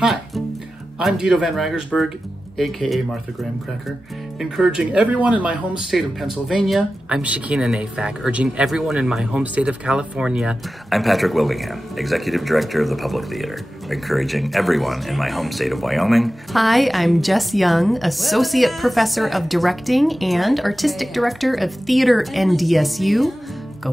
I'm Dito Van Reigersberg, aka Martha Graham Cracker, encouraging everyone in my home state of Pennsylvania. I'm Shakina Nayfack, urging everyone in my home state of California. I'm Patrick Willingham, Executive Director of the Public Theater, encouraging everyone in my home state of Wyoming. Hi, I'm Jess Jung, Associate Professor of Directing and Artistic Director of Theater NDSU. Go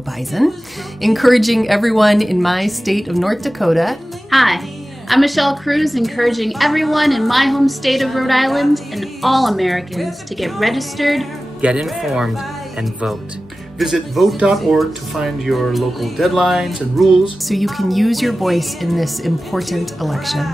Bison. Encouraging everyone in my state of North Dakota. Hi, I'm Michelle Cruz, encouraging everyone in my home state of Rhode Island and all Americans to get registered, get informed, and vote. Visit vote.org to find your local deadlines and rules so you can use your voice in this important election.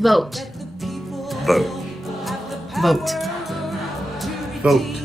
Vote. Vote. Vote. Vote.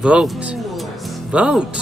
Vote. Vote.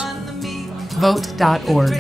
Vote.org.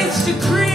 It's the